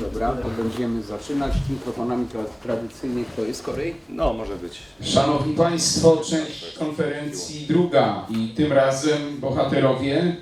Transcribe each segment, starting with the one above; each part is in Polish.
Dobra, to będziemy zaczynać mikrofonami tra- tradycyjnie. Kto jest kolej? No, może być. Szanowni Państwo, część konferencji druga i tym razem bohaterowie,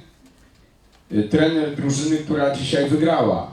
y, trener drużyny, która dzisiaj wygrała.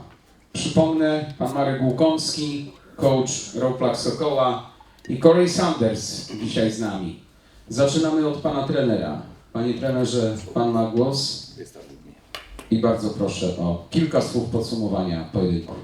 Przypomnę, pan Marek Łukomski, coach Roplak Sokoła i Corey Sanders dzisiaj z nami. Zaczynamy od pana trenera. Panie trenerze, pan ma głos i bardzo proszę o kilka słów podsumowania pojedynku.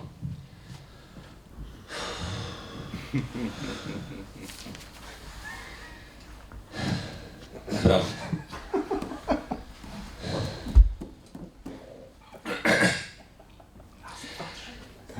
Naprawdę.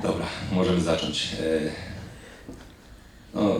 Dobra, możemy zacząć. E, No,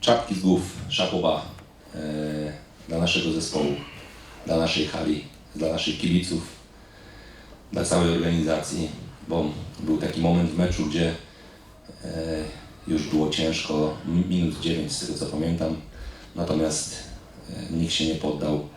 czapki z głów, szapoba e, dla naszego zespołu, dla naszej hali, dla naszych kibiców, dla całej organizacji, bo był taki moment w meczu, gdzie e, już było ciężko, mi- minut 9 z tego co pamiętam, natomiast e, nikt się nie poddał.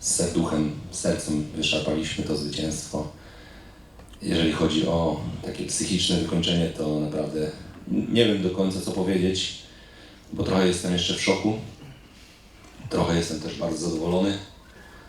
Z serduchem, sercem wyszarpaliśmy to zwycięstwo. Jeżeli chodzi o takie psychiczne wykończenie, to naprawdę nie wiem do końca co powiedzieć, bo trochę jestem jeszcze w szoku. Trochę jestem też bardzo zadowolony,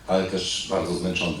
ale też bardzo zmęczony.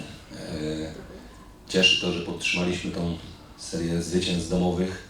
Cieszy to, że podtrzymaliśmy tą serię zwycięstw domowych.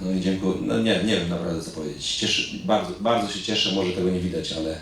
No i dziękuję. No nie, nie wiem naprawdę co powiedzieć. Cieszy, bardzo, bardzo się cieszę, może tego nie widać, ale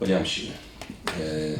bo nie mam siły. E,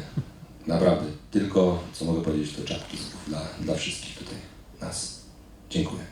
naprawdę. Tylko co mogę powiedzieć to czapki dla, dla wszystkich tutaj nas. Dziękuję.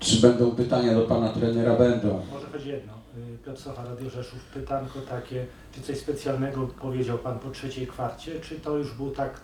Czy będą pytania do pana trenera? Będą. Może choć jedno. Y, Piotr Socha, Radio Rzeszów, pytanko takie, czy coś specjalnego powiedział Pan po trzeciej kwarcie, czy to już był tak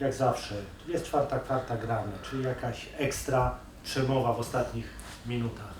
jak zawsze? Jest czwarta kwarta gramy, czy jakaś ekstra przemowa w ostatnich minutach?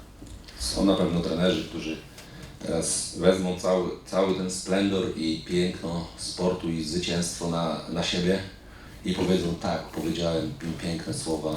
Są na pewno trenerzy, którzy teraz wezmą cały, cały ten splendor i piękno sportu i zwycięstwo na, na siebie i powiedzą tak, powiedziałem piękne słowa,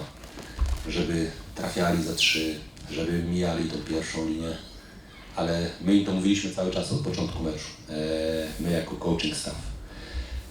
żeby trafiali za trzy, żeby mijali tą pierwszą linię, ale my im to mówiliśmy cały czas od początku meczu, e, my jako coaching staff.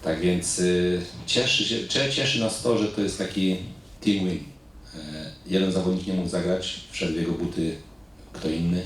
Tak więc y, cieszy, się, cie- cieszy nas to, że to jest taki team win. E, jeden zawodnik nie mógł zagrać, wszedł w jego buty kto inny.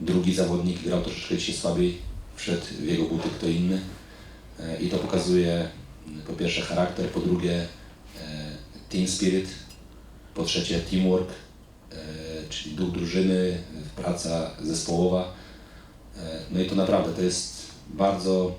Drugi zawodnik grał troszeczkę dzisiaj słabiej, wszedł w jego buty kto inny. E, I to pokazuje mm, po pierwsze charakter, po drugie e, team spirit, po trzecie teamwork, e, czyli duch drużyny, e, praca zespołowa. E, No i to naprawdę to jest bardzo,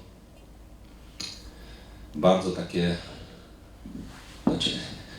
bardzo takie, cie-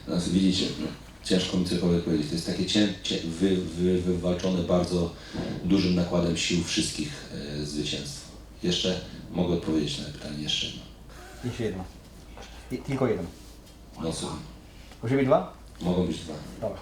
no, widzicie, no, ciężko mi cokolwiek powiedzieć, to jest takie cię, cię, wy, wy, wywalczone bardzo dużym nakładem sił wszystkich zwycięstw. Jeszcze mogę odpowiedzieć na pytanie, jeszcze jedno. Jeszcze jedno. I, tylko jedno. No słucham, Może być dwa? mogą być dwa. Dobra.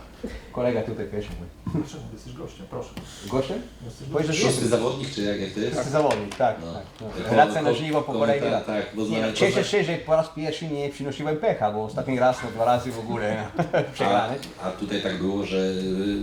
Kolega tutaj pierwszy mój. Proszę, jesteś gościem, proszę. Gościem? Jesteś Powiedz, że Szósty zawodnik, czy jak, jak to jest? Zawodnik, tak. No. tak. Relacja na żywo po komentarz- kolei. Tak, tak, bo nie, zna- Cieszę się, że po raz pierwszy nie przynosiłem pecha, bo ostatni raz, no dwa razy w ogóle przegrany. A, a tutaj tak było, że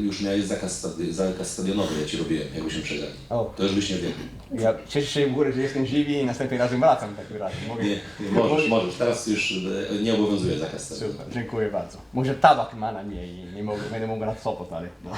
już miałeś zakaz, zakaz stadionowy, ja ci robiłem, jakbyśmy przegrali. O, To już byś nie wiedział. ja cieszę się w ogóle, że jestem żywy i następnym razem wracam w takim razie. Mogę... Nie, nie, możesz, możesz. Teraz już e, nie obowiązuje zakaz stadionowy. Super, dziękuję bardzo. Może tabak ma na mnie i nie mogę, będę mógł na Sopot, ale no.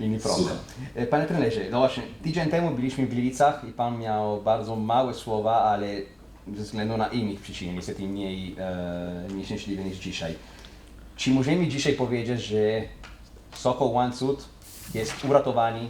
inny problem. Panie trenerze, no właśnie, tydzień temu byliśmy w Gliwicach i Pan miał bardzo małe słowa, ale ze względu na innych przyczyn, niestety mniej e, nieszczęśliwe niż dzisiaj. Czy możemy dzisiaj powiedzieć, że Sokol Łańcut jest uratowany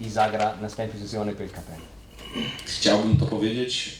i zagra następny sezon PLKP? Chciałbym to powiedzieć,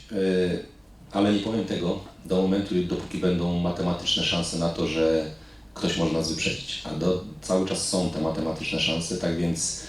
ale nie powiem tego do momentu, dopóki będą matematyczne szanse na to, że ktoś może nas wyprzedzić. A do, cały czas są te matematyczne szanse, tak więc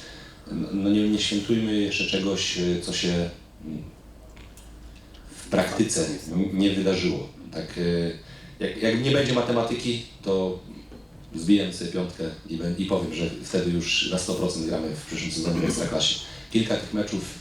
no nie, nie świętujmy jeszcze czegoś, e, co się mm, w praktyce nie wydarzyło. Tak, e, jak, jak nie będzie matematyki, to zbiję sobie piątkę i, i powiem, że wtedy już na 100% gramy w przyszłym sezonie w Ekstraklasie. Kilka tych meczów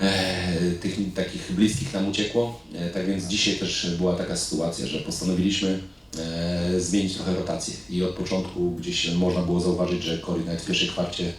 e, tych takich bliskich nam uciekło. E, tak więc dzisiaj też była taka sytuacja, że postanowiliśmy e, zmienić trochę rotację i od początku gdzieś można było zauważyć, że Cory nawet w pierwszej kwarcie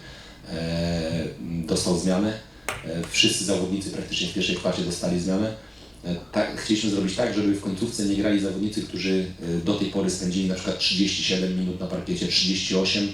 e, dostał zmianę. E, wszyscy zawodnicy praktycznie w pierwszej kwarcie dostali zmianę. e, tak, chcieliśmy zrobić tak, żeby w końcówce nie grali zawodnicy, którzy e, do tej pory spędzili na przykład 37 minut na parkiecie, 38,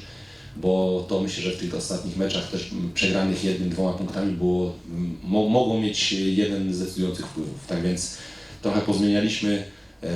bo to myślę, że w tych ostatnich meczach też przegranych jednym, dwoma punktami było, mo, mogło mieć jeden z decydujących wpływów. Tak więc trochę pozmienialiśmy. E,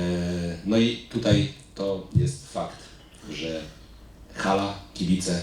No i tutaj to jest fakt, że hala, kibice,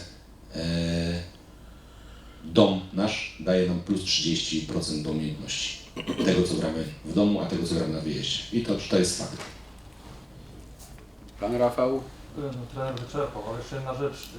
e, dom nasz daje nam plus 30% do umiejętności. Tego, co gramy w domu, a tego, co gramy na wyjeździe. I to, to jest fakt. Pan Rafał? No, trener wyczerpał, ale jeszcze jedna rzecz.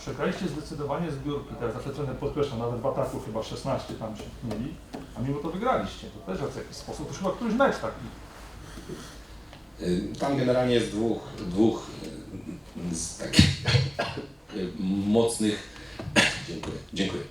Przegraliście zdecydowanie zbiórki, tak zawsze trener podkreśla, nawet w ataku chyba 16 tam się mieli, a mimo to wygraliście. To też w jakiś sposób, to już chyba któryś mecz taki. Y, Tam generalnie jest dwóch, dwóch y, z takich y, mocnych, dziękuję, dziękuję,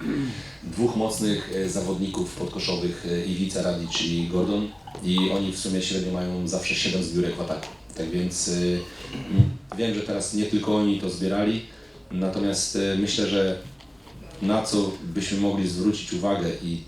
dwóch mocnych zawodników podkoszowych, Iwica Radic i Gordon i oni w sumie średnio mają zawsze 7 zbiórek w ataku. Tak więc y, m, wiem, że teraz nie tylko oni to zbierali, natomiast myślę, że na co byśmy mogli zwrócić uwagę i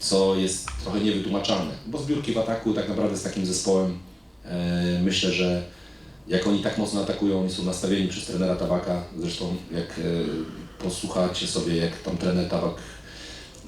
co jest trochę niewytłumaczalne, bo zbiórki w ataku tak naprawdę z takim zespołem Myślę, że jak oni tak mocno atakują, oni są nastawieni przez trenera Tabaka. Zresztą jak e, posłuchacie sobie, jak tam trener Tabak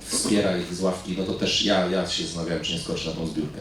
wspiera ich z ławki, no to też ja, ja się zastanawiałem, czy nie skoczę na tą zbiórkę.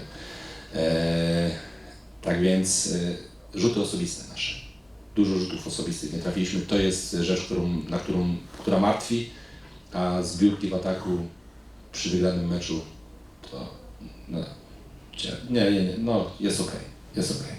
E, tak więc e, rzuty osobiste nasze. Dużo rzutów osobistych nie trafiliśmy. To jest rzecz, którą, na którą, która martwi, a zbiórki w ataku przy wygranym meczu to no, nie, nie, nie, no jest okej, jest okay.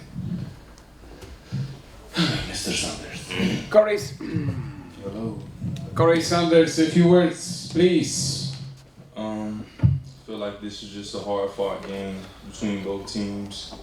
Mr. Sanders. Corey, Hello. Corey Sanders, a few words, please. Um, I feel like this is just a hard fought game between both teams.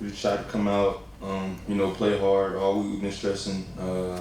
We tried to come out, um, you know, play hard. All we've been stressing, uh,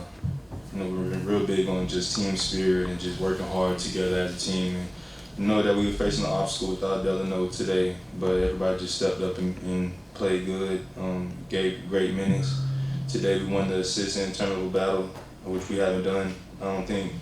you know, we're real big on just team spirit and just working hard together as a team. And know that we were facing an obstacle without Delano today, but everybody just stepped up and, and played good, um, gave great minutes. Today we won the assist and turnover battle, which we haven't done, I don't think,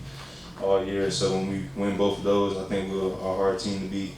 all year. So when we win both of those, I think we're a hard team to beat.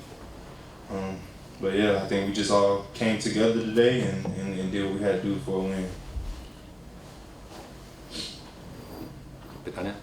Um, but yeah, I think we just all came together today and, and, and did what we had to do for a win. Pytania?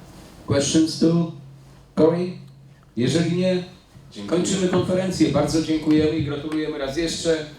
Questions to Corey? Jeżeli nie, Dziękuję. kończymy konferencję. Bardzo dziękujemy i gratulujemy raz jeszcze.